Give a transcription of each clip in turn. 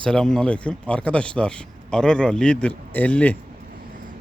Selamünaleyküm. Arkadaşlar Aurora Leader 50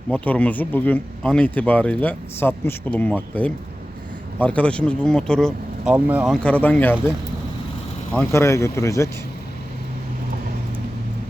motorumuzu bugün an itibariyle satmış bulunmaktayım. Arkadaşımız bu motoru almaya Ankara'dan geldi. Ankara'ya götürecek.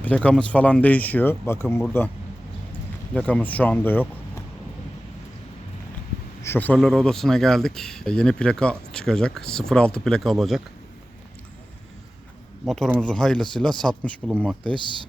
Plakamız falan değişiyor. Bakın burada plakamız şu anda yok. Şoförler odasına geldik. Yeni plaka çıkacak. 06 plaka olacak. Motorumuzu hayırlısıyla satmış bulunmaktayız.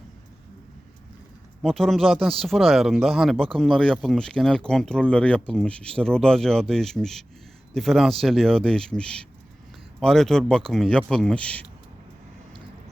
Motorum zaten sıfır ayarında. Hani bakımları yapılmış, genel kontrolleri yapılmış. İşte rodaj yağı değişmiş, diferansiyel yağı değişmiş. Varyatör bakımı yapılmış.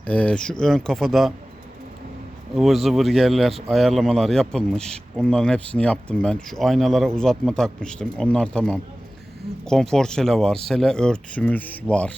Ee, şu ön kafada ıvır zıvır yerler, ayarlamalar yapılmış. Onların hepsini yaptım ben. Şu aynalara uzatma takmıştım. Onlar tamam. Konfor sele var. Sele örtüsümüz var.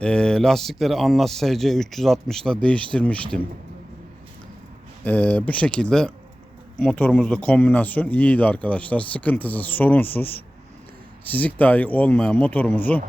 E, lastikleri Anlas SC 360'la değiştirmiştim. E, bu şekilde motorumuzda kombinasyon iyiydi arkadaşlar. Sıkıntısız, sorunsuz. Çizik dahi olmayan motorumuzu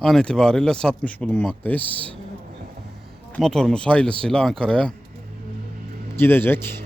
an itibariyle satmış bulunmaktayız. Motorumuz hayırlısıyla Ankara'ya gidecek.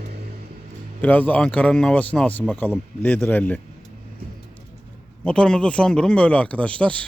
Biraz da Ankara'nın havasını alsın bakalım. Leader 50. Motorumuzda son durum böyle arkadaşlar.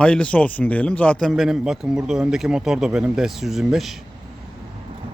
Hayırlısı olsun diyelim. Zaten benim bakın burada öndeki motor da benim DS 125.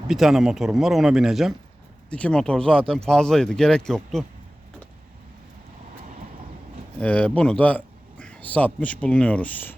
Bir tane motorum var ona bineceğim. İki motor zaten fazlaydı. Gerek yoktu. Ee, bunu da satmış bulunuyoruz.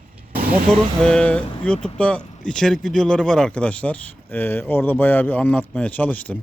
Motorun e, YouTube'da içerik videoları var arkadaşlar. E, orada bayağı bir anlatmaya çalıştım.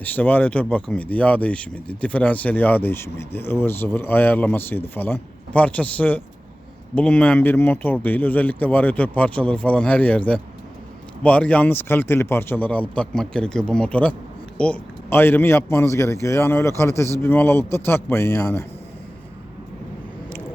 İşte varyatör bakımıydı, yağ değişimiydi, diferansiyel yağ değişimiydi, ıvır zıvır ayarlamasıydı falan. Parçası bulunmayan bir motor değil. Özellikle varyatör parçaları falan her yerde var. Yalnız kaliteli parçaları alıp takmak gerekiyor bu motora. O ayrımı yapmanız gerekiyor. Yani öyle kalitesiz bir mal alıp da takmayın yani.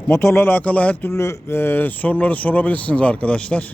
Motorla alakalı her türlü e, soruları sorabilirsiniz arkadaşlar.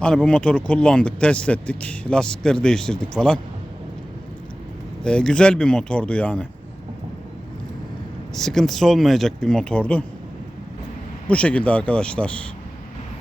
Hani bu motoru kullandık, test ettik, lastikleri değiştirdik falan. E, güzel bir motordu yani. Sıkıntısı olmayacak bir motordu. Bu şekilde arkadaşlar.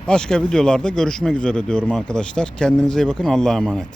Başka videolarda görüşmek üzere diyorum arkadaşlar. Kendinize iyi bakın. Allah'a emanet.